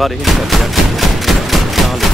gerade hinter dir. Charlie.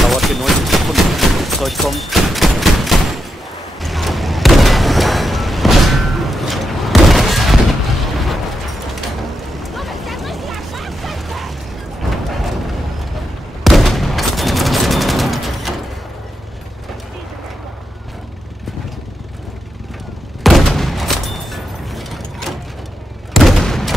Dauert hier 90 Sekunden, bis das Flugzeug kommt.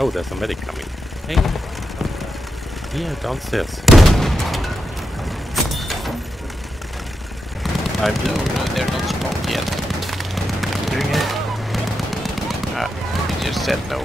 Oh, there's a medic coming. Hey. Here, downstairs. I'm No, no, they're not smoked yet. Doing it. Ah, you just said no.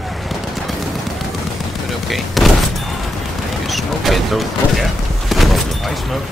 But okay. You smoke it. so smoke. Yeah. I smoke.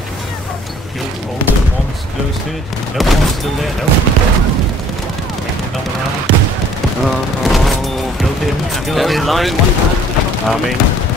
Killed all the ones close to it. No one's still there. No. Make another round. Oh, Killed him. Killed there's him. line one person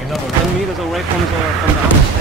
Another 10 meters away from the, from the arm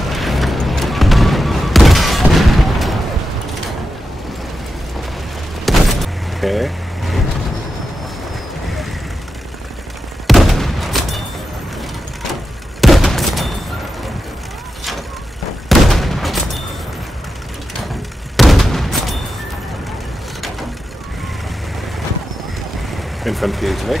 Infanterie ist weg.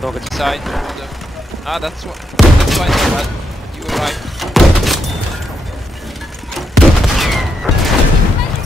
Dog it's Side of the... Ah, that's what... That's why you were right.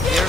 Here.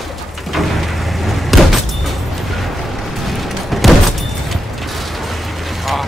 Ah,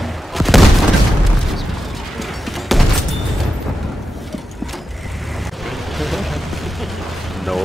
No.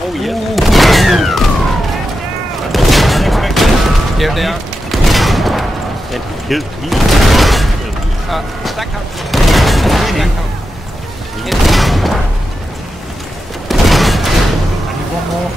Oh, yes. Unexpected. here they are. And he killed me. Ah, stack out. Stack out. Yes. I need one more.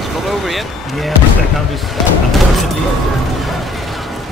It's not over yet. Yeah, the Staghound is unfortunately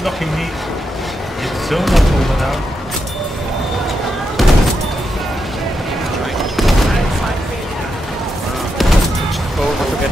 knocking me. It's so not over now.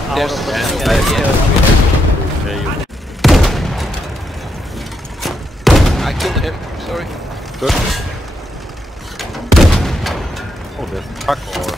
Get out There's of the you I killed him. Sorry. Good. Oh, there's a truck or...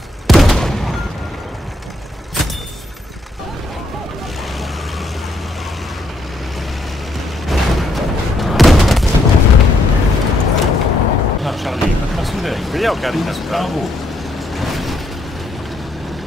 Na Charlie, was machst du denn? Ich will ja auch gar nicht Du bist mehr Bravo.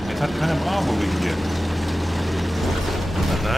Jetzt hat keiner Bravo wegen dir.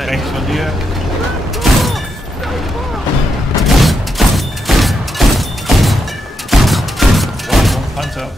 Rechts von dir. Oh, Panzer.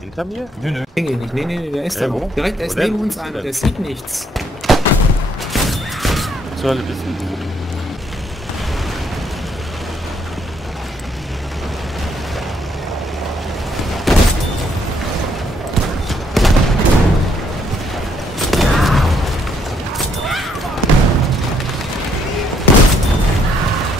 Hinter mir? Nö, nö. Nicht. Nee, nee, nee, der ist Äh, da wo? Direkt, er ist neben uns denn? der sieht nichts. Zur Hölle wissen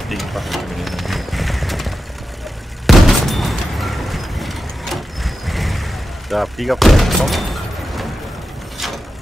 das Ding, ich gewesen Da, Flieger kommen.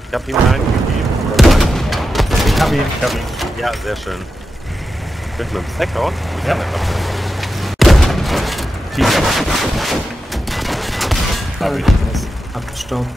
Ich hab ihm einen gegeben. Ich hab ihn, ich hab ihn. Ja, sehr schön. Mit einem Stackdown? Ja. Tiger. Hab ich. Abgestaubt.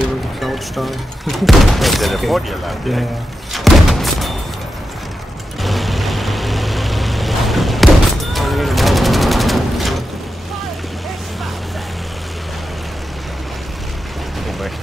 Mir geklaut, Stahl. Der, der vor dir lag. Ja, ja.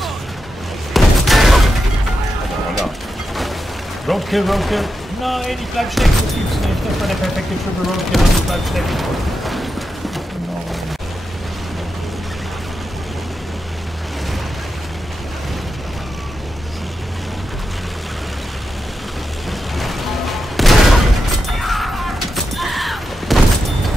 Oh. Roadkill, Roadkill. Nein, ich bleib stecken. Das gibt's nicht. Das war der perfekte Triple Roadkill und ich bleib stecken.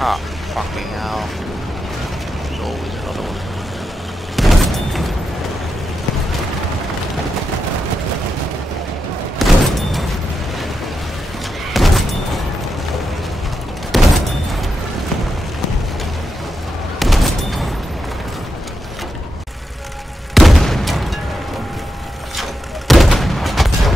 Oh, fucking hell.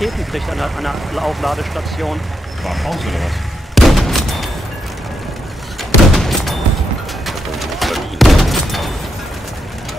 An einer, an einer Aufladestation. War Pause oder was?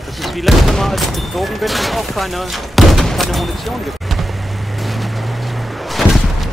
Das ist wie letztes Mal, als ich geflogen bin und auch keine, keine Munition gibt. Du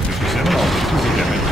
bist noch nicht zu damit.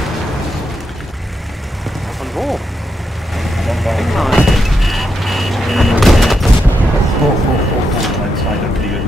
Von wo? Nein. Nein. Oh, oh, oh, oh, mein zweiter Flieger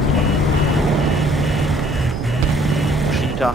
diesmal. Cheater.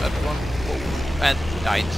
That one. Oh, and died.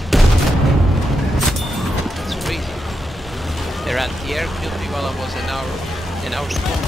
That's crazy. Their anti-air killed me while I was in our in our spawn.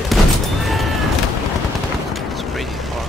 It's pretty far.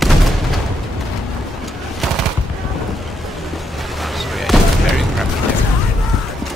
Sorry, I did very crappy there.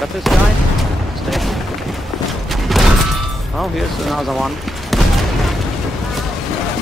Got this guy? Station. Oh, here's another one.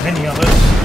Many others.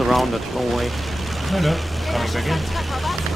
Surrounded. Go away. No, no. Coming back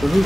Woohoo.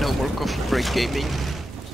No more coffee break gaming.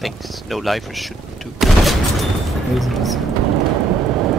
Thanks. No lifers should do.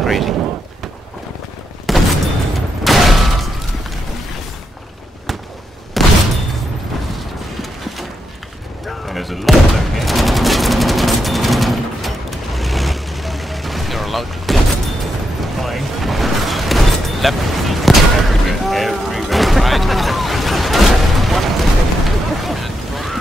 Crazy. And there's a lot of them here.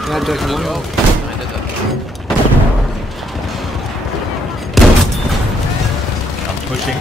I'm pushing.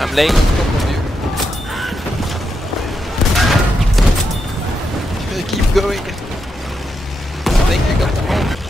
I'm laying on top of you. Keep going. I think got the one.